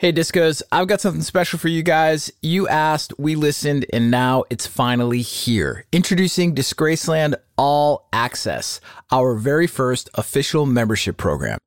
Hey, Discos, I've got something special for you guys. You asked, we listened, and now it's finally here. Introducing Disgraceland All Access, our very first official membership program.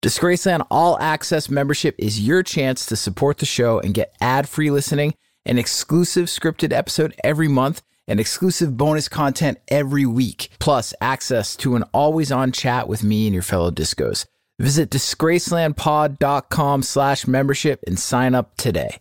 Disgraceland All Access membership is your chance to support the show and get ad free listening, an exclusive scripted episode every month, and exclusive bonus content every week, plus access to an always on chat with me and your fellow Discos. Visit disgracelandpod.com slash membership and sign up today.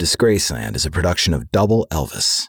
Disgraceland is a production of Double Elvis.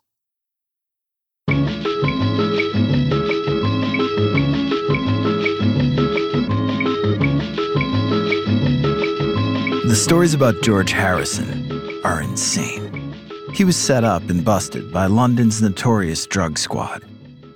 The stories about George Harrison are insane. He was set up and busted by London's notorious drug squad.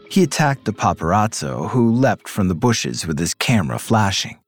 He attacked the paparazzo who leapt from the bushes with his camera flashing.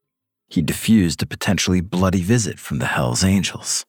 He diffused a potentially bloody visit from the Hells Angels.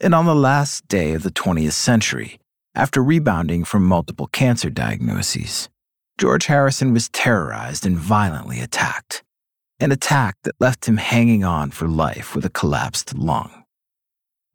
And on the last day of the 20th century, after rebounding from multiple cancer diagnoses, George Harrison was terrorized and violently attacked. An attack that left him hanging on for life with a collapsed lung.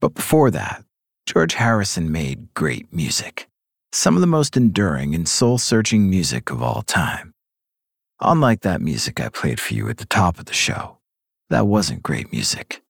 But before that, George Harrison made great music some of the most enduring and soul searching music of all time. Unlike that music I played for you at the top of the show, that wasn't great music.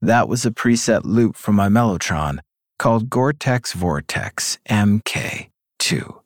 That was a preset loop from my Mellotron called Gore-Tex Vortex MK2.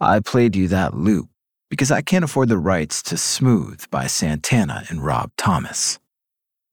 I played you that loop because I can't afford the rights to Smooth by Santana and Rob Thomas.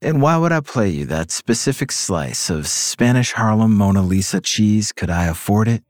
And why would I play you that specific slice of Spanish Harlem Mona Lisa cheese could I afford it?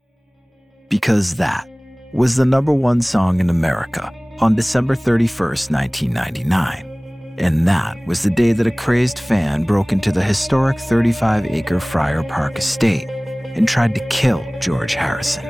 Because that was the number one song in America on December 31st, 1999. And that was the day that a crazed fan broke into the historic 35 acre Friar Park estate and tried to kill George Harrison.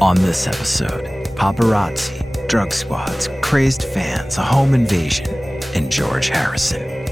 On this episode, paparazzi, drug squads, crazed fans, a home invasion, and George Harrison.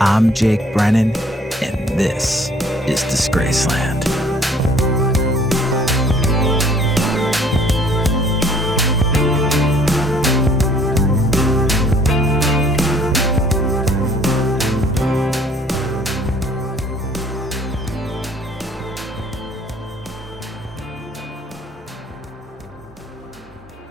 I'm Jake Brennan, and this is Disgraceland.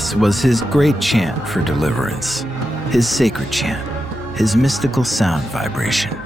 This was his great chant for deliverance, his sacred chant, his mystical sound vibration.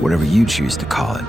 Whatever you choose to call it,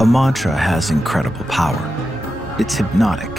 a mantra has incredible power. It's hypnotic.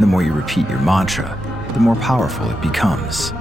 The more you repeat your mantra, the more powerful it becomes.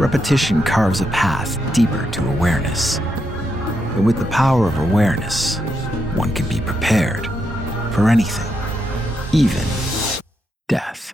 Repetition carves a path deeper to awareness. And with the power of awareness, one can be prepared for anything, even death.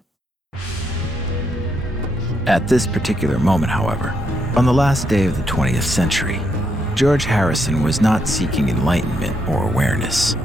At this particular moment, however, on the last day of the 20th century, George Harrison was not seeking enlightenment or awareness.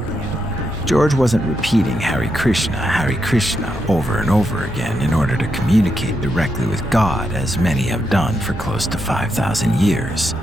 George wasn't repeating Hare Krishna, Hare Krishna over and over again in order to communicate directly with God, as many have done for close to 5,000 years.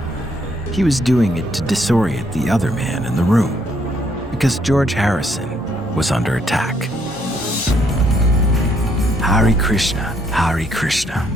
He was doing it to disorient the other man in the room, because George Harrison was under attack. Hare Krishna, Hare Krishna.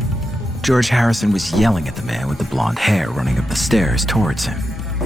George Harrison was yelling at the man with the blonde hair running up the stairs towards him.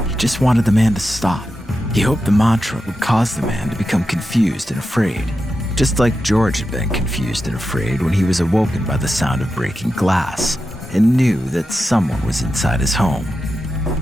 He just wanted the man to stop. He hoped the mantra would cause the man to become confused and afraid, just like George had been confused and afraid when he was awoken by the sound of breaking glass and knew that someone was inside his home.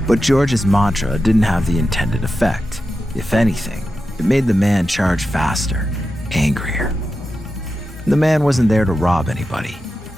But George's mantra didn't have the intended effect. If anything, it made the man charge faster, angrier. The man wasn't there to rob anybody.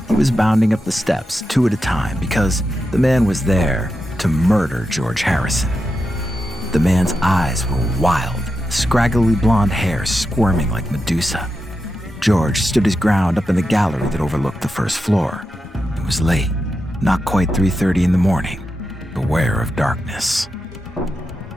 He was bounding up the steps two at a time because the man was there to murder George Harrison. The man's eyes were wild, scraggly blonde hair squirming like Medusa. George stood his ground up in the gallery that overlooked the first floor. It was late, not quite 3:30 in the morning. Beware of darkness.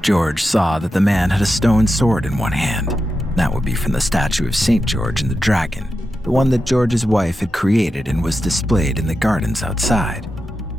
George saw that the man had a stone sword in one hand. That would be from the statue of St. George and the Dragon, the one that George's wife had created and was displayed in the gardens outside.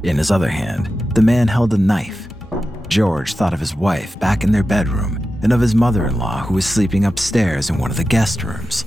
In his other hand, the man held a knife. George thought of his wife back in their bedroom and of his mother in law who was sleeping upstairs in one of the guest rooms.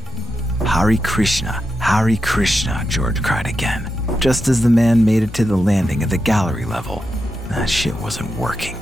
Hare Krishna, Hare Krishna, George cried again, just as the man made it to the landing at the gallery level. That shit wasn't working.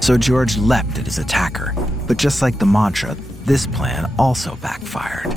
So George leapt at his attacker, but just like the mantra, this plan also backfired.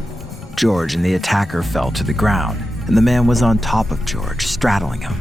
George and the attacker fell to the ground, and the man was on top of George, straddling him.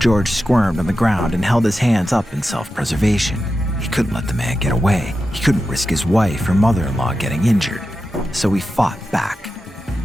George squirmed on the ground and held his hands up in self preservation. He couldn't let the man get away. He couldn't risk his wife or mother in law getting injured. So he fought back.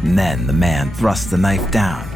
And then the man thrust the knife down,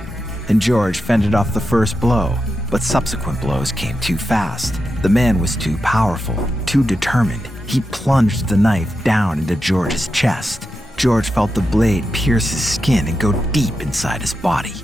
and George fended off the first blow, but subsequent blows came too fast. The man was too powerful, too determined. He plunged the knife down into George's chest. George felt the blade pierce his skin and go deep inside his body.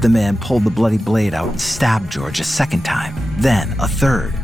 The man pulled the bloody blade out and stabbed George a second time, then a third.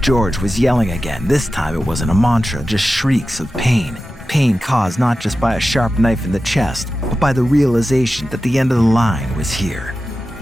George was yelling again. This time it wasn't a mantra, just shrieks of pain. Pain caused not just by a sharp knife in the chest, but by the realization that the end of the line was here.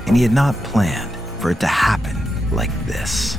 And he had not planned for it to happen like this.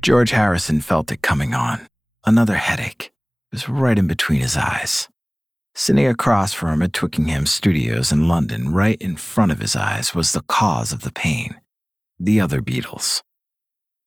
George Harrison felt it coming on. Another headache. Was right in between his eyes. Sitting across from him at Twickenham Studios in London, right in front of his eyes, was the cause of the pain the other Beatles.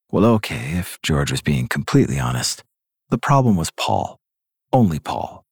Well, okay, if George was being completely honest, the problem was Paul. Only Paul.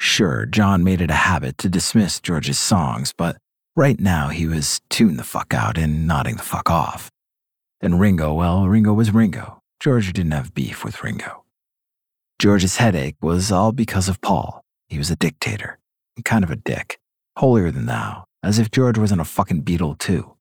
Sure, John made it a habit to dismiss George's songs, but right now he was tune the fuck out and nodding the fuck off. And Ringo, well, Ringo was Ringo. George didn't have beef with Ringo. George's headache was all because of Paul. He was a dictator, kind of a dick, holier than thou, as if George wasn't a fucking Beatle, too.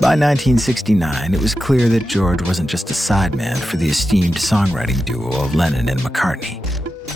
By 1969, it was clear that George wasn't just a sideman for the esteemed songwriting duo of Lennon and McCartney.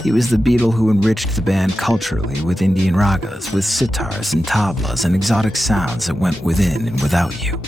He was the Beatle who enriched the band culturally with Indian ragas, with sitars and tablas and exotic sounds that went within and without you.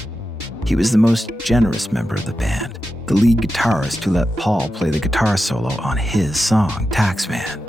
He was the most generous member of the band, the lead guitarist who let Paul play the guitar solo on his song, Taxman.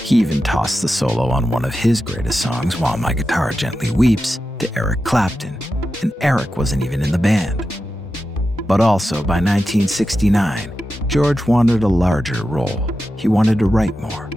He even tossed the solo on one of his greatest songs, While My Guitar Gently Weeps, to Eric Clapton, and Eric wasn't even in the band. But also, by 1969, George wanted a larger role. He wanted to write more.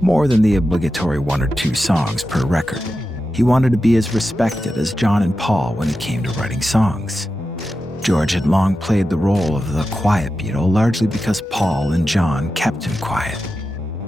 More than the obligatory one or two songs per record. He wanted to be as respected as John and Paul when it came to writing songs. George had long played the role of the quiet Beatle largely because Paul and John kept him quiet.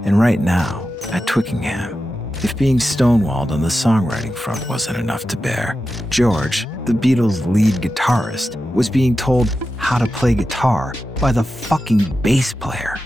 And right now, at Twickenham, if being stonewalled on the songwriting front wasn't enough to bear, George, the Beatles' lead guitarist, was being told how to play guitar by the fucking bass player.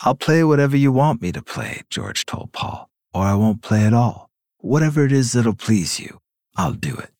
I'll play whatever you want me to play, George told Paul, or I won't play at all. Whatever it is that'll please you, I'll do it.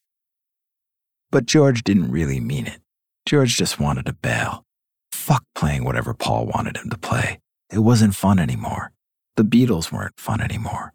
But George didn't really mean it. George just wanted to bail. Fuck playing whatever Paul wanted him to play. It wasn't fun anymore. The Beatles weren't fun anymore.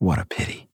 What a pity.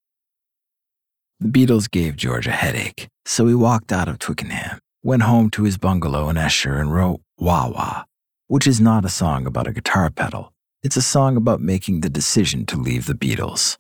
The Beatles gave George a headache, so he walked out of Twickenham, went home to his bungalow in Esher, and wrote Wah Wah, which is not a song about a guitar pedal. It's a song about making the decision to leave the Beatles.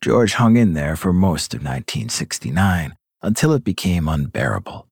George hung in there for most of 1969 until it became unbearable.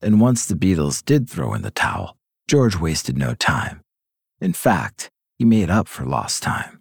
And once the Beatles did throw in the towel, George wasted no time. In fact, he made up for lost time.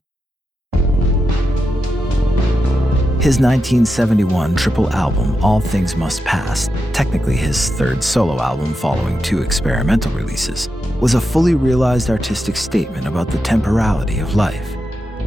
His 1971 triple album, All Things Must Pass, technically his third solo album following two experimental releases, was a fully realized artistic statement about the temporality of life.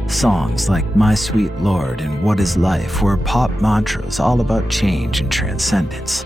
Songs like My Sweet Lord and What is Life were pop mantras all about change and transcendence.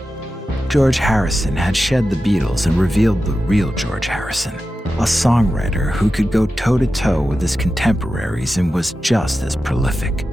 George Harrison had shed the Beatles and revealed the real George Harrison, a songwriter who could go toe to toe with his contemporaries and was just as prolific.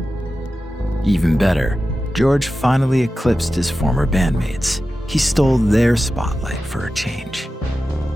Even better, George finally eclipsed his former bandmates. He stole their spotlight for a change.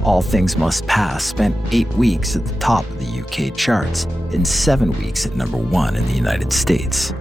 All Things Must Pass spent eight weeks at the top of the UK charts and seven weeks at number one in the United States.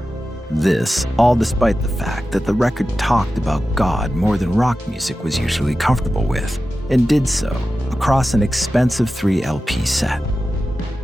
This, all despite the fact that the record talked about God more than rock music was usually comfortable with, and did so across an expensive 3 LP set.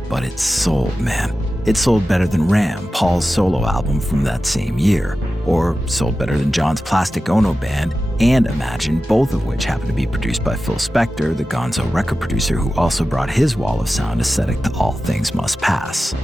But it sold, man. It sold better than Ram, Paul's solo album from that same year, or sold better than John's Plastic Ono Band and Imagine, both of which happened to be produced by Phil Spector, the Gonzo record producer who also brought his wall of sound aesthetic to All Things Must Pass.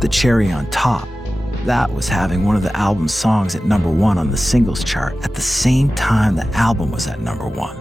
The cherry on top that was having one of the album's songs at number one on the singles chart at the same time the album was at number one.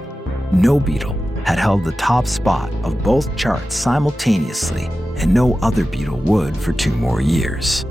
No Beatle had held the top spot of both charts simultaneously, and no other Beatle would for two more years.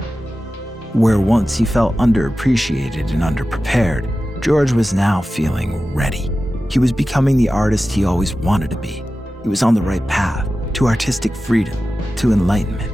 Where once he felt underappreciated and underprepared, George was now feeling ready. He was becoming the artist he always wanted to be. He was on the right path to artistic freedom, to enlightenment.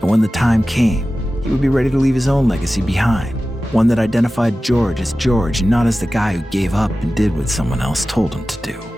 And when the time came, he would be ready to leave his own legacy behind, one that identified George as George and not as the guy who gave up and did what someone else told him to do.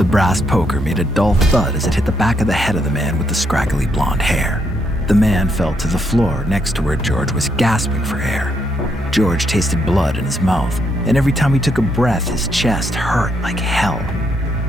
The brass poker made a dull thud as it hit the back of the head of the man with the scraggly blonde hair. The man fell to the floor next to where George was gasping for air. George tasted blood in his mouth, and every time he took a breath, his chest hurt like hell.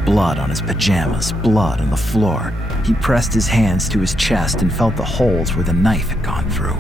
Blood on his pajamas, blood on the floor. He pressed his hands to his chest and felt the holes where the knife had gone through.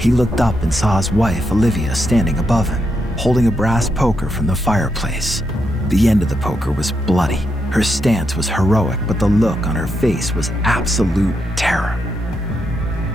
He looked up and saw his wife, Olivia, standing above him, holding a brass poker from the fireplace. The end of the poker was bloody. Her stance was heroic, but the look on her face was absolute terror.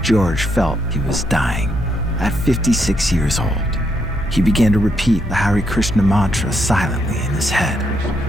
George felt he was dying at 56 years old. He began to repeat the Hare Krishna mantra silently in his head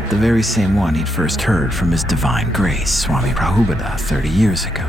the very same one he'd first heard from his divine grace, Swami Prabhupada, 30 years ago.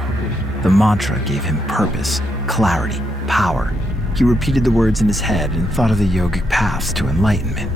The mantra gave him purpose, clarity, power. He repeated the words in his head and thought of the yogic paths to enlightenment.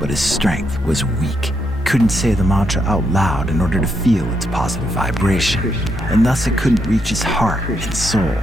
But his strength was weak. Couldn't say the mantra out loud in order to feel its positive vibration, and thus it couldn't reach his heart and soul.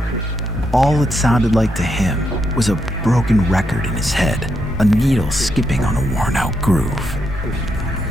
All it sounded like to him was a broken record in his head, a needle skipping on a worn out groove.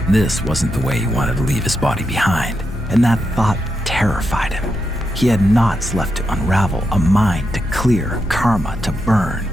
This wasn't the way he wanted to leave his body behind, and that thought terrified him. He had knots left to unravel, a mind to clear, karma to burn.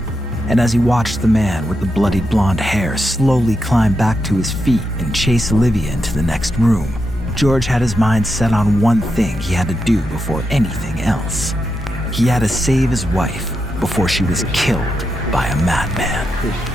And as he watched the man with the bloodied blonde hair slowly climb back to his feet and chase Olivia into the next room, George had his mind set on one thing he had to do before anything else. He had to save his wife before she was killed by a madman.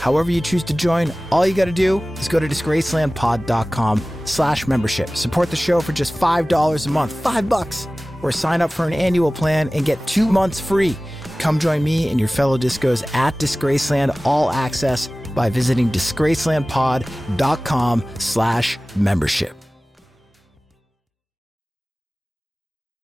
However you choose to join, all you got to do is go to disgracelandpod.com slash membership. Support the show for just $5 a month, five bucks, or sign up for an annual plan and get two months free. Come join me and your fellow discos at Disgraceland All Access by visiting disgracelandpod.com slash membership.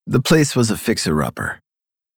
The place was a fixer upper.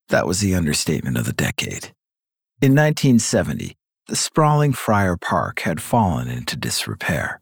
That was the understatement of the decade. In 1970, the sprawling Friar Park had fallen into disrepair.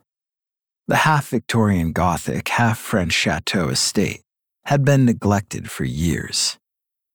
The half Victorian Gothic, half French chateau estate had been neglected for years.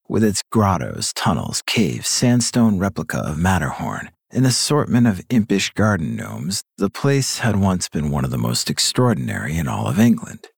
With its grottos, tunnels, caves, sandstone replica of Matterhorn, an assortment of impish garden gnomes, the place had once been one of the most extraordinary in all of England.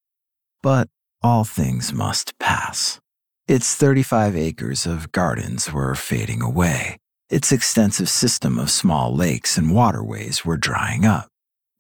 But all things must pass. Its 35 acres of gardens were fading away. Its extensive system of small lakes and waterways were drying up.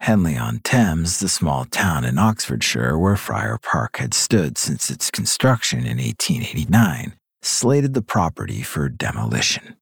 Henley on Thames, the small town in Oxfordshire where Friar Park had stood since its construction in 1889, slated the property for demolition.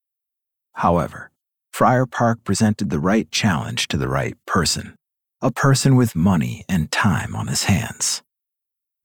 However, Friar Park presented the right challenge to the right person, a person with money and time on his hands.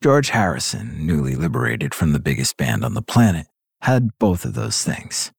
George Harrison, newly liberated from the biggest band on the planet, had both of those things.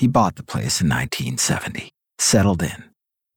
He bought the place in 1970, settled in.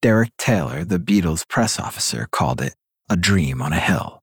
Derek Taylor, the Beatles press officer, called it a dream on a hill.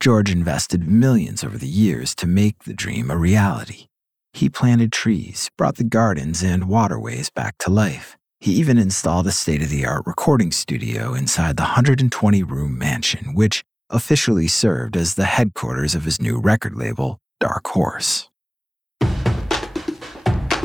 George invested millions over the years to make the dream a reality. He planted trees, brought the gardens and waterways back to life. He even installed a state of the art recording studio inside the 120 room mansion, which officially served as the headquarters of his new record label, Dark Horse.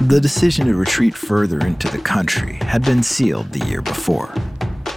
The decision to retreat further into the country had been sealed the year before.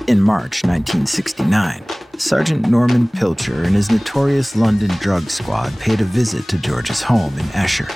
In March 1969, Sergeant Norman Pilcher and his notorious London drug squad paid a visit to George's home in Esher.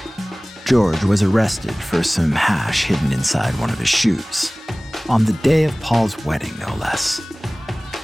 George was arrested for some hash hidden inside one of his shoes. On the day of Paul's wedding, no less.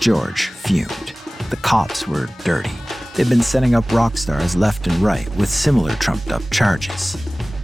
George fumed. The cops were dirty. They'd been setting up rock stars left and right with similar trumped up charges.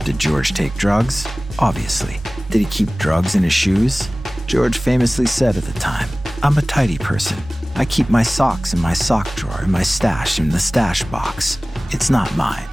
Did George take drugs? Obviously. Did he keep drugs in his shoes? George famously said at the time, I'm a tidy person. I keep my socks in my sock drawer and my stash in the stash box. It's not mine.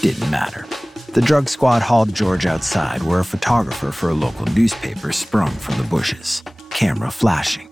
Didn't matter. The drug squad hauled George outside where a photographer for a local newspaper sprung from the bushes, camera flashing.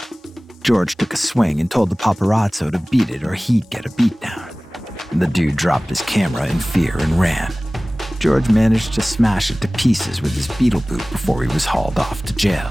George took a swing and told the paparazzo to beat it or he'd get a beatdown. The dude dropped his camera in fear and ran. George managed to smash it to pieces with his Beatle boot before he was hauled off to jail.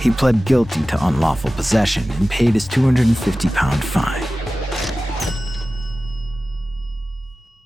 He pled guilty to unlawful possession and paid his 250 pound fine.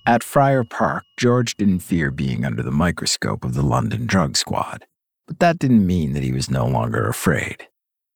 At Friar Park, George didn't fear being under the microscope of the London drug squad, but that didn't mean that he was no longer afraid.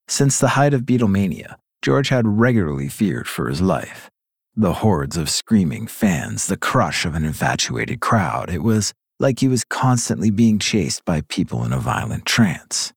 Since the height of Beatlemania, George had regularly feared for his life the hordes of screaming fans, the crush of an infatuated crowd. It was like he was constantly being chased by people in a violent trance.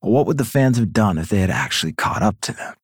What would the fans have done if they had actually caught up to them?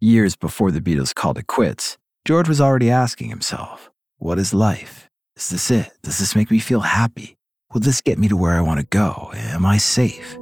Years before the Beatles called it quits, George was already asking himself, What is life? Is this it? Does this make me feel happy? Will this get me to where I want to go? Am I safe?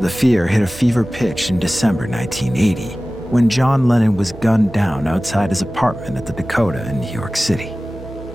The fear hit a fever pitch in December 1980 when John Lennon was gunned down outside his apartment at the Dakota in New York City.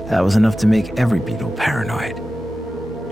That was enough to make every Beatle paranoid.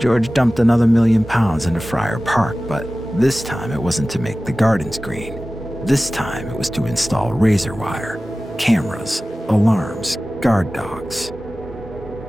George dumped another million pounds into Friar Park, but this time it wasn't to make the gardens green. This time it was to install razor wire, cameras, alarms, guard dogs.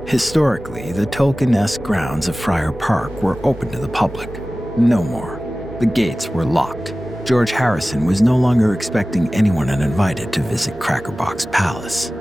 Historically, the Tolkien esque grounds of Friar Park were open to the public. No more. The gates were locked George Harrison was no longer expecting anyone uninvited to visit Crackerbox Palace.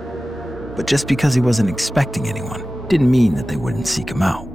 But just because he wasn't expecting anyone didn't mean that they wouldn't seek him out.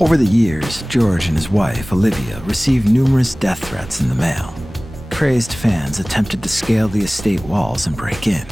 Over the years, George and his wife, Olivia, received numerous death threats in the mail. Crazed fans attempted to scale the estate walls and break in,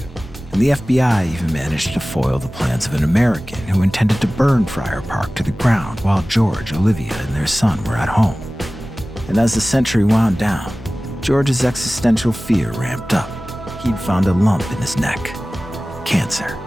and the FBI even managed to foil the plans of an American who intended to burn Friar Park to the ground while George, Olivia, and their son were at home. And as the century wound down, George's existential fear ramped up. He'd found a lump in his neck cancer.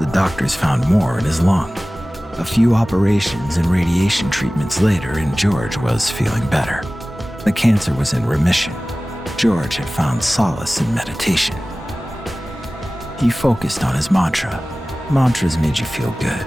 The doctors found more in his lung. A few operations and radiation treatments later, and George was feeling better. The cancer was in remission. George had found solace in meditation. He focused on his mantra. Mantras made you feel good.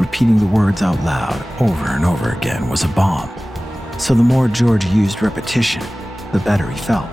Repeating the words out loud over and over again was a balm. So the more George used repetition, the better he felt.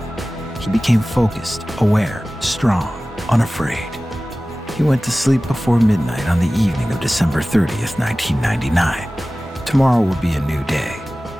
He became focused, aware, strong, unafraid. He went to sleep before midnight on the evening of December 30th, 1999. Tomorrow would be a new day,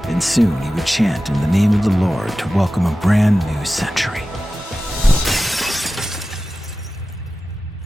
and soon he would chant in the name of the Lord to welcome a brand new century.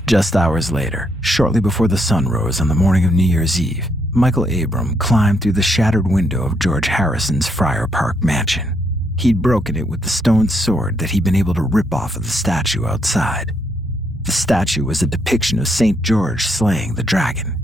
Just hours later, shortly before the sun rose on the morning of New Year's Eve, Michael Abram climbed through the shattered window of George Harrison's Friar Park mansion. He'd broken it with the stone sword that he'd been able to rip off of the statue outside. The statue was a depiction of St. George slaying the dragon.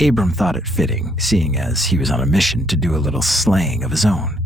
Abram thought it fitting, seeing as he was on a mission to do a little slaying of his own.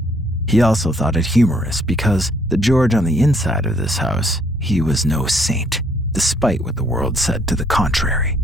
He also thought it humorous because the George on the inside of this house, he was no saint, despite what the world said to the contrary.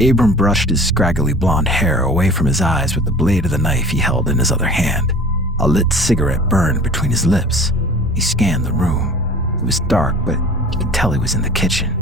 Abram brushed his scraggly blonde hair away from his eyes with the blade of the knife he held in his other hand. A lit cigarette burned between his lips. He scanned the room. It was dark, but he could tell he was in the kitchen.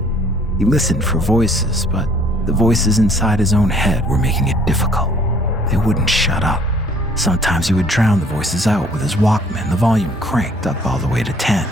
He listened for voices, but the voices inside his own head were making it difficult. They wouldn't shut up. Sometimes he would drown the voices out with his Walkman, the volume cranked up all the way to 10.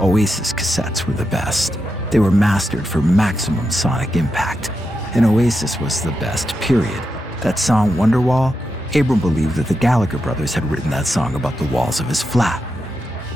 Oasis cassettes were the best. They were mastered for maximum sonic impact, and Oasis was the best, period. That song, Wonderwall, Abram believed that the Gallagher brothers had written that song about the walls of his flat.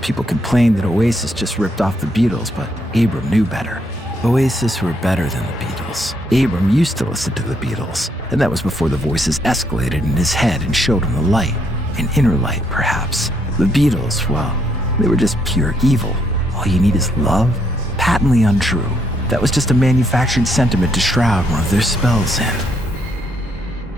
People complained that Oasis just ripped off the Beatles, but Abram knew better. Oasis were better than the Beatles. Abram used to listen to the Beatles, and that was before the voices escalated in his head and showed him the light, an inner light, perhaps. The Beatles, well, they were just pure evil. All you need is love? Patently untrue. That was just a manufactured sentiment to shroud one of their spells in.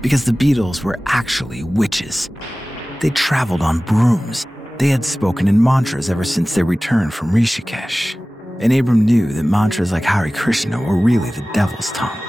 Because the Beatles were actually witches. They traveled on brooms they had spoken in mantras ever since their return from Rishikesh, and Abram knew that mantras like Hare Krishna were really the devil's tongue.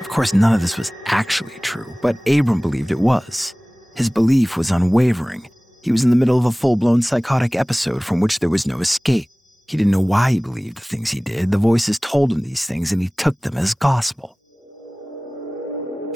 Of course, none of this was actually true, but Abram believed it was. His belief was unwavering. He was in the middle of a full blown psychotic episode from which there was no escape. He didn't know why he believed the things he did. The voices told him these things, and he took them as gospel.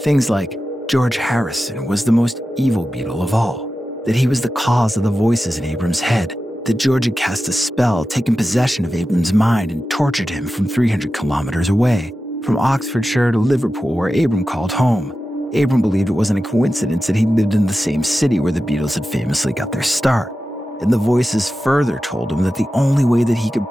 Things like George Harrison was the most evil Beatle of all that he was the cause of the voices in Abram's head, that George had cast a spell, taken possession of Abram's mind, and tortured him from 300 kilometers away, from Oxfordshire to Liverpool, where Abram called home. Abram believed it wasn't a coincidence that he lived in the same city where the Beatles had famously got their start. And the voices further told him that the only way that he could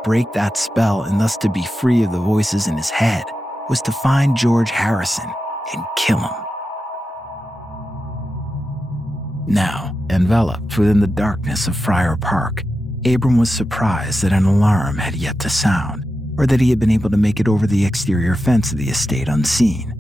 break that spell and thus to be free of the voices in his head was to find George Harrison and kill him. Now, enveloped within the darkness of Friar Park, Abram was surprised that an alarm had yet to sound, or that he had been able to make it over the exterior fence of the estate unseen.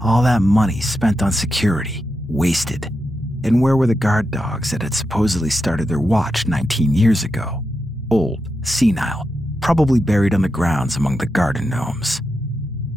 All that money spent on security, wasted. And where were the guard dogs that had supposedly started their watch 19 years ago? Old, senile, probably buried on the grounds among the garden gnomes.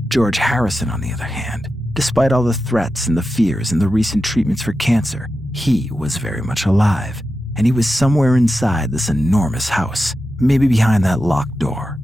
George Harrison, on the other hand, despite all the threats and the fears and the recent treatments for cancer, he was very much alive, and he was somewhere inside this enormous house, maybe behind that locked door.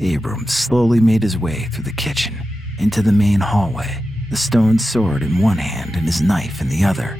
Abram slowly made his way through the kitchen, into the main hallway, the stone sword in one hand and his knife in the other.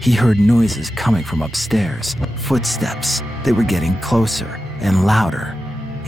He heard noises coming from upstairs, footsteps. They were getting closer and louder.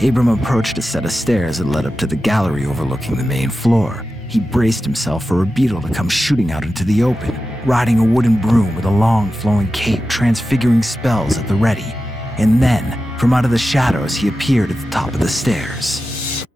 Abram approached a set of stairs that led up to the gallery overlooking the main floor. He braced himself for a Beatle to come shooting out into the open, riding a wooden broom with a long flowing cape, transfiguring spells at the ready. And then, from out of the shadows, he appeared at the top of the stairs.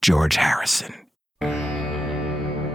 George Harrison.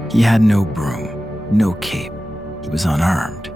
He had no broom, no cape. He was unarmed.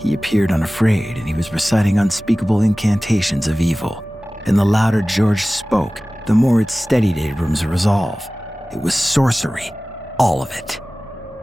He appeared unafraid, and he was reciting unspeakable incantations of evil. And the louder George spoke, the more it steadied Abram's resolve. It was sorcery, all of it.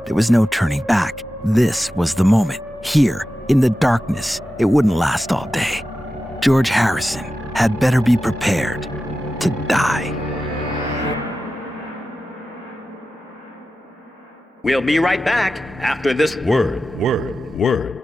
There was no turning back. This was the moment. Here, in the darkness, it wouldn't last all day. George Harrison had better be prepared to die. We'll be right back after this word, word, word.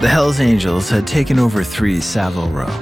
The Hells Angels had taken over 3 Savile Row.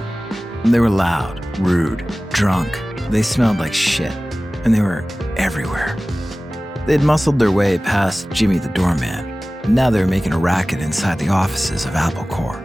They were loud, rude, drunk. They smelled like shit, and they were everywhere. They'd muscled their way past Jimmy the doorman, now they were making a racket inside the offices of Apple Corps.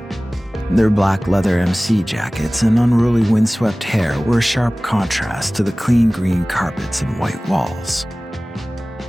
Their black leather MC jackets and unruly windswept hair were a sharp contrast to the clean green carpets and white walls.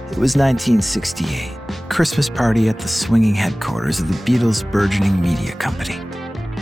It was 1968, Christmas party at the swinging headquarters of the Beatles' burgeoning media company.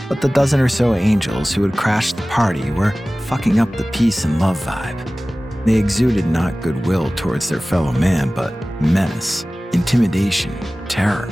But the dozen or so angels who had crashed the party were fucking up the peace and love vibe. They exuded not goodwill towards their fellow man, but menace, intimidation, terror.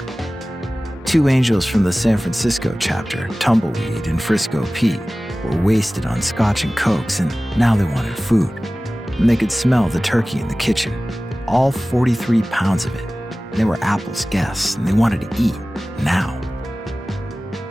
Two angels from the San Francisco chapter, Tumbleweed and Frisco Pete, were wasted on scotch and cokes, and now they wanted food. And they could smell the turkey in the kitchen, all 43 pounds of it. They were Apple's guests, and they wanted to eat now.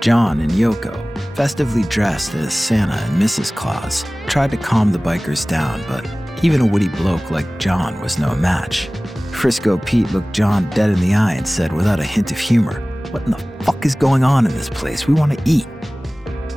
John and Yoko, festively dressed as Santa and Mrs. Claus, tried to calm the bikers down, but even a witty bloke like John was no match. Frisco Pete looked John dead in the eye and said without a hint of humor, what in the fuck is going on in this place? We want to eat.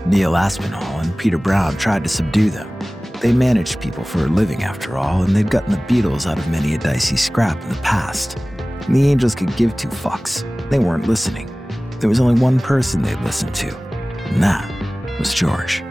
Neil Aspinall and Peter Brown tried to subdue them. They managed people for a living, after all, and they'd gotten the Beatles out of many a dicey scrap in the past. The Angels could give two fucks. They weren't listening. There was only one person they'd listen to, and that was George.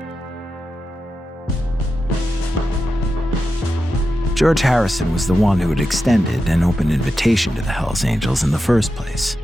George Harrison was the one who had extended an open invitation to the Hells Angels in the first place.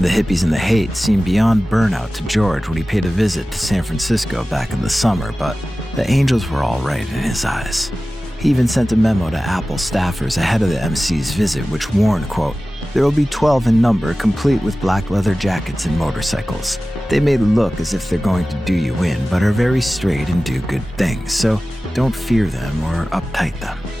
The hippies and the Haight seemed beyond burnout to George when he paid a visit to San Francisco back in the summer, but the Angels were all right in his eyes. He even sent a memo to Apple staffers ahead of the MC's visit, which warned, quote, there will be 12 in number, complete with black leather jackets and motorcycles. They may look as if they're going to do you in, but are very straight and do good things, so don't fear them or uptight them.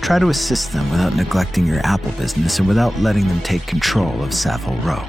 Try to assist them without neglecting your Apple business and without letting them take control of Savile Row.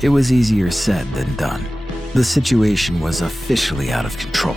It was easier said than done. The situation was officially out of control.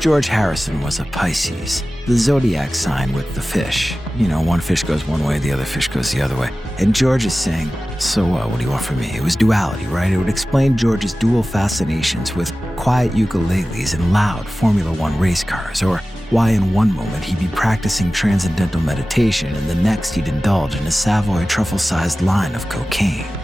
George Harrison was a Pisces, the zodiac sign with the fish. You know, one fish goes one way, the other fish goes the other way. And George is saying, So uh, what do you want from me? It was duality, right? It would explain George's dual fascinations with quiet ukuleles and loud Formula One race cars, or why in one moment he'd be practicing transcendental meditation and the next he'd indulge in a Savoy truffle sized line of cocaine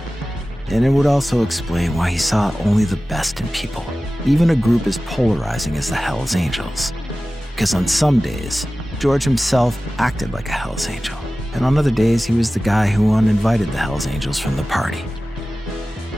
and it would also explain why he saw only the best in people, even a group as polarizing as the Hells Angels. Because on some days, George himself acted like a Hells Angel, and on other days, he was the guy who uninvited the Hells Angels from the party.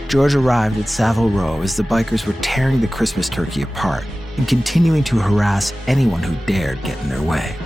George arrived at Savile Row as the bikers were tearing the Christmas turkey apart and continuing to harass anyone who dared get in their way.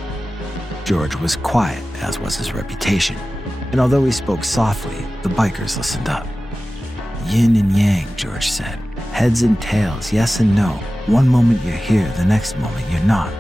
George was quiet, as was his reputation, and although he spoke softly, the bikers listened up. Yin and yang, George said. Heads and tails, yes and no. One moment you're here, the next moment you're not.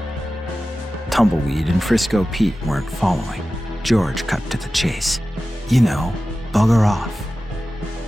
Tumbleweed and Frisco Pete weren't following. George cut to the chase. You know, bugger off.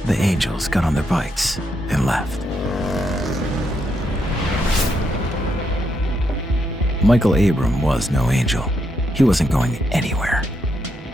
The angels got on their bikes and left. Michael Abram was no angel. He wasn't going anywhere.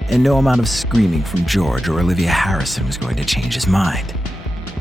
And no amount of screaming from George or Olivia Harrison was going to change his mind.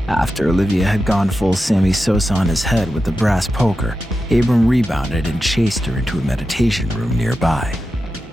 After Olivia had gone full Sammy Sosa on his head with the brass poker, Abram rebounded and chased her into a meditation room nearby.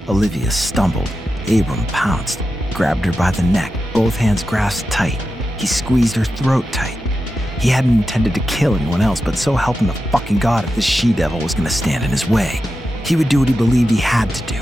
Olivia stumbled. Abram pounced, grabbed her by the neck, both hands grasped tight. He squeezed her throat tight. He hadn't intended to kill anyone else, but so help him the fucking God if this she devil was gonna stand in his way. He would do what he believed he had to do.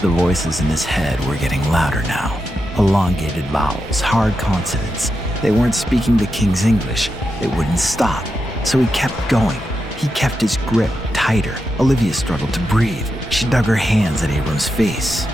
The voices in his head were getting louder now. Elongated vowels, hard consonants, they weren't speaking the king's English. They wouldn't stop. So he kept going. He kept his grip tighter. Olivia struggled to breathe. She dug her hands at Abram's face.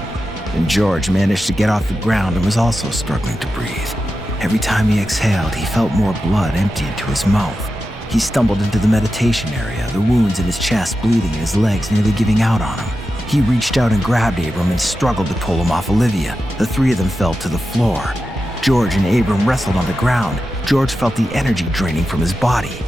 And George managed to get off the ground and was also struggling to breathe. Every time he exhaled, he felt more blood empty into his mouth. He stumbled into the meditation area, the wounds in his chest bleeding and his legs nearly giving out on him. He reached out and grabbed Abram and struggled to pull him off Olivia. The three of them fell to the floor. George and Abram wrestled on the ground. George felt the energy draining from his body.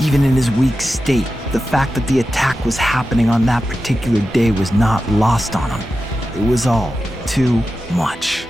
Even in his weak state, the fact that the attack was happening on that particular day was not lost on him. It was all too much.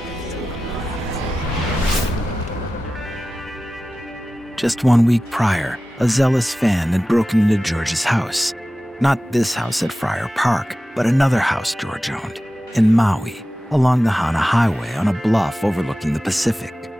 Just one week prior, a zealous fan had broken into George's house. Not this house at Friar Park, but another house George owned in Maui along the Hana Highway on a bluff overlooking the Pacific.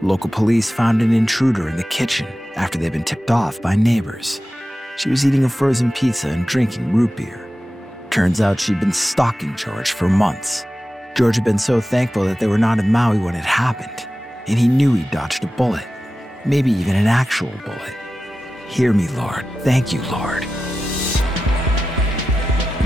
Local police found an intruder in the kitchen after they'd been tipped off by neighbors. She was eating a frozen pizza and drinking root beer. Turns out she'd been stalking George for months. George had been so thankful that they were not in Maui when it happened, and he knew he'd dodged a bullet, maybe even an actual bullet. Hear me, Lord. Thank you, Lord.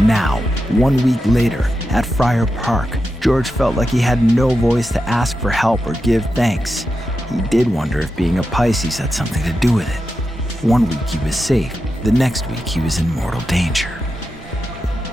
Now, one week later, at Friar Park, George felt like he had no voice to ask for help or give thanks. He did wonder if being a Pisces had something to do with it. One week he was safe, the next week he was in mortal danger.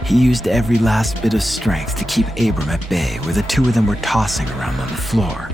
He used every last bit of strength to keep Abram at bay, where the two of them were tossing around on the floor.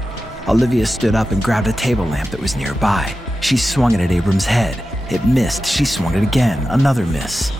Olivia stood up and grabbed a table lamp that was nearby. She swung it at Abram's head. It missed. She swung it again. Another miss.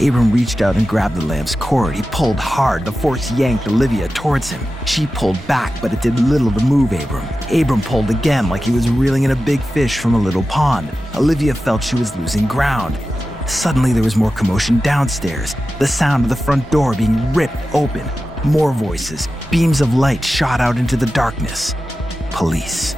Abram reached out and grabbed the lamp's cord. He pulled hard. The force yanked Olivia towards him. She pulled back, but it did little to move Abram. Abram pulled again like he was reeling in a big fish from a little pond. Olivia felt she was losing ground. Suddenly, there was more commotion downstairs. The sound of the front door being ripped open. More voices. Beams of light shot out into the darkness. Police.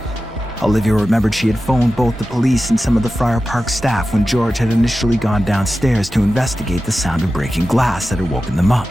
Olivia remembered she had phoned both the police and some of the Friar Park staff when George had initially gone downstairs to investigate the sound of breaking glass that had woken them up.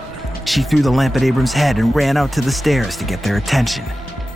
She threw the lamp at Abram's head and ran out to the stairs to get their attention.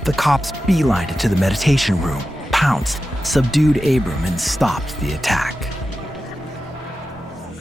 The cops beelined it to the meditation room, pounced, subdued Abram, and stopped the attack.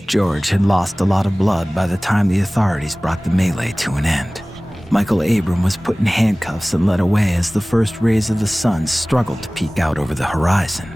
George had lost a lot of blood by the time the authorities brought the melee to an end. Michael Abram was put in handcuffs and led away as the first rays of the sun struggled to peek out over the horizon.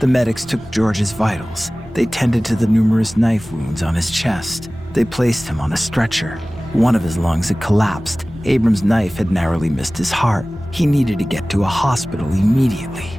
The medics took George's vitals. They tended to the numerous knife wounds on his chest. They placed him on a stretcher. One of his lungs had collapsed. Abram's knife had narrowly missed his heart. He needed to get to a hospital immediately.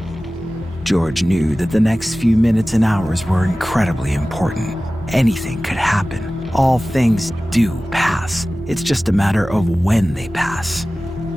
George knew that the next few minutes and hours were incredibly important. Anything could happen. All things do pass. It's just a matter of when they pass.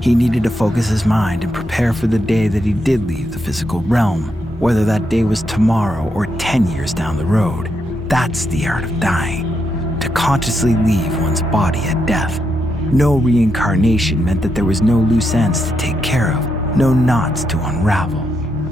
He needed to focus his mind and prepare for the day that he did leave the physical realm, whether that day was tomorrow or 10 years down the road. That's the art of dying. To consciously leave one's body at death. No reincarnation meant that there was no loose ends to take care of, no knots to unravel.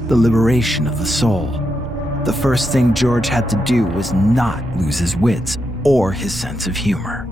The liberation of the soul. The first thing George had to do was not lose his wits or his sense of humor.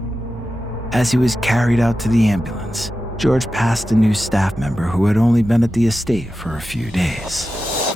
As he was carried out to the ambulance, George passed a new staff member who had only been at the estate for a few days.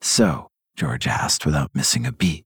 So, George asked without missing a beat,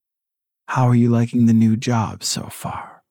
How are you liking the new job so far?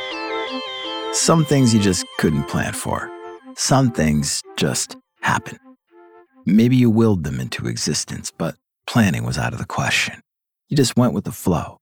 Some things you just couldn't plan for. Some things just happen. Maybe you willed them into existence, but planning was out of the question. You just went with the flow.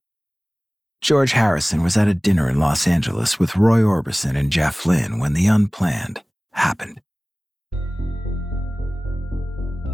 George Harrison was at a dinner in Los Angeles with Roy Orbison and Jeff Lynne when the unplanned happened.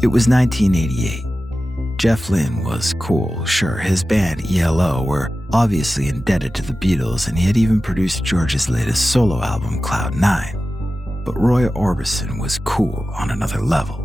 It was 1988. Jeff Lynne was cool, sure. His band ELO were obviously indebted to the Beatles, and he had even produced George's latest solo album, Cloud Nine. But Roy Orbison was cool on another level.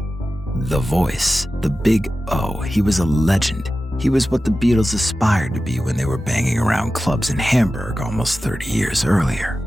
The voice, the big O, he was a legend. He was what the Beatles aspired to be when they were banging around clubs in Hamburg almost 30 years earlier.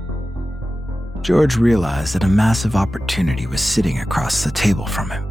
George realized that a massive opportunity was sitting across the table from him.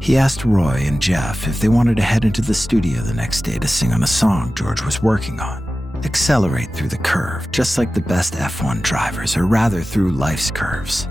He asked Roy and Jeff if they wanted to head into the studio the next day to sing on a song George was working on. Accelerate through the curve, just like the best F1 drivers, or rather through life's curves.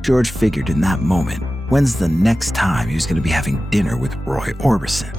George figured in that moment, when's the next time he was going to be having dinner with Roy Orbison?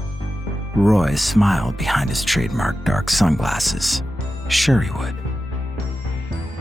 Roy smiled behind his trademark dark sunglasses. Sure, he would.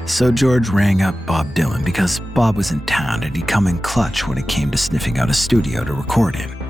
So George rang up Bob Dylan because Bob was in town and he'd come in clutch when it came to sniffing out a studio to record in.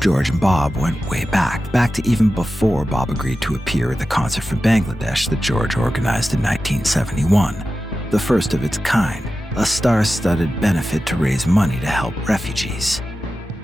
George and Bob went way back, back to even before Bob agreed to appear at the concert for Bangladesh that George organized in 1971, the first of its kind, a star studded benefit to raise money to help refugees.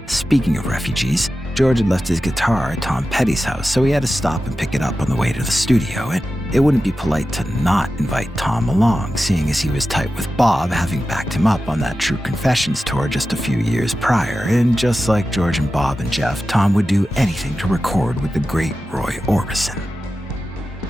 Speaking of refugees, George had left his guitar at Tom Petty's house, so he had to stop and pick it up on the way to the studio. And it wouldn't be polite to not invite Tom along, seeing as he was tight with Bob, having backed him up on that True Confessions tour just a few years prior. And just like George and Bob and Jeff, Tom would do anything to record with the great Roy Orbison.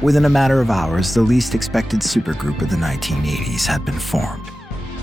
Within a matter of hours, the least expected supergroup of the 1980s had been formed.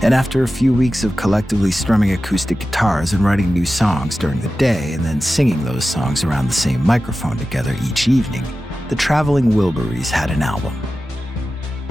And after a few weeks of collectively strumming acoustic guitars and writing new songs during the day and then singing those songs around the same microphone together each evening, the Traveling Wilburys had an album.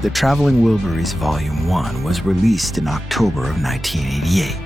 The Traveling Wilburys Volume 1 was released in October of 1988.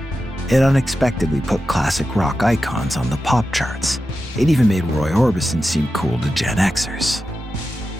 It unexpectedly put classic rock icons on the pop charts. It even made Roy Orbison seem cool to Gen Xers.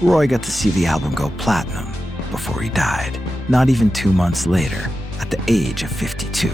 Roy got to see the album go platinum before he died, not even two months later, at the age of 52.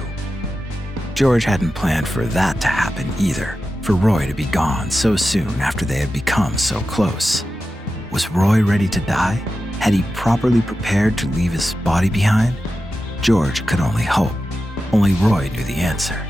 George hadn't planned for that to happen either, for Roy to be gone so soon after they had become so close. Was Roy ready to die? Had he properly prepared to leave his body behind? George could only hope. Only Roy knew the answer.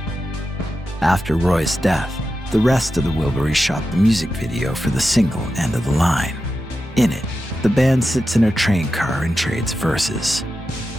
After Roy's death, the rest of the Wilburys shot the music video for the single End of the Line. In it, the band sits in a train car and trades verses.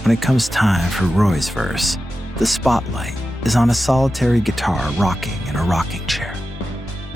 When it comes time for Roy's verse, the spotlight is on a solitary guitar rocking in a rocking chair.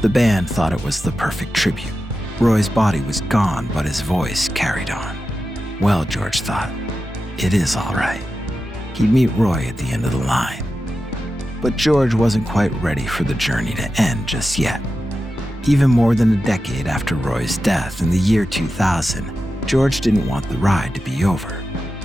The band thought it was the perfect tribute. Roy's body was gone, but his voice carried on. Well, George thought, it is all right. He'd meet Roy at the end of the line. But George wasn't quite ready for the journey to end just yet. Even more than a decade after Roy's death in the year 2000, George didn't want the ride to be over.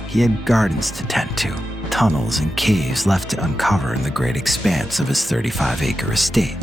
He had gardens to tend to, tunnels and caves left to uncover in the great expanse of his 35 acre estate.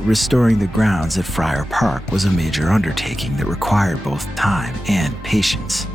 Restoring the grounds at Friar Park was a major undertaking that required both time and patience.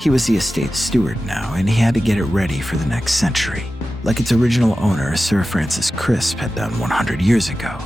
He was the estate steward now, and he had to get it ready for the next century, like its original owner, Sir Francis Crisp, had done 100 years ago.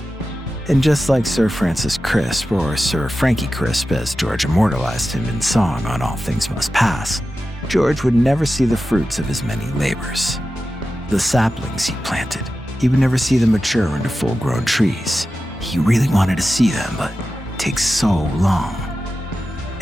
And just like Sir Francis Crisp, or Sir Frankie Crisp as George immortalized him in song on All Things Must Pass, George would never see the fruits of his many labors. The saplings he planted, he would never see them mature into full grown trees. He really wanted to see them, but it takes so long.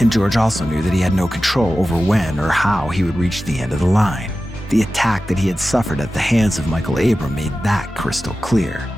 And George also knew that he had no control over when or how he would reach the end of the line. The attack that he had suffered at the hands of Michael Abram made that crystal clear.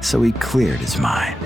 So he cleared his mind.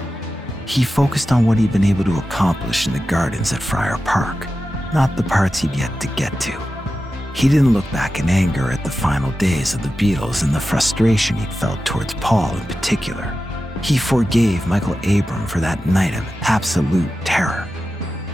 He focused on what he'd been able to accomplish in the gardens at Friar Park not the parts he'd yet to get to. He didn't look back in anger at the final days of the Beatles and the frustration he'd felt towards Paul in particular. He forgave Michael Abram for that night of absolute terror.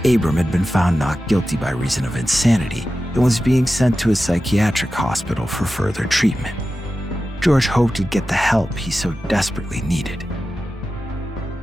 Abram had been found not guilty by reason of insanity and was being sent to a psychiatric hospital for further treatment. George hoped he'd get the help he so desperately needed.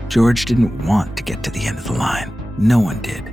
George didn't want to get to the end of the line. No one did.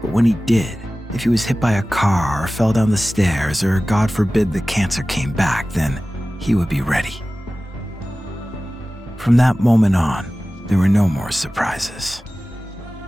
But when he did, if he was hit by a car or fell down the stairs, or God forbid the cancer came back, then he would be ready. From that moment on, there were no more surprises.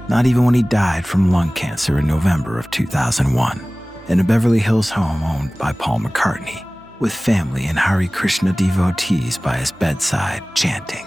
Not even when he died from lung cancer in November of 2001 in a Beverly Hills home owned by Paul McCartney, with family and Hare Krishna devotees by his bedside chanting.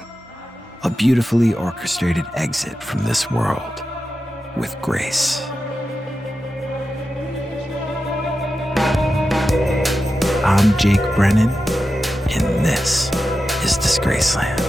A beautifully orchestrated exit from this world with grace. I'm Jake Brennan, and this is Disgraceland.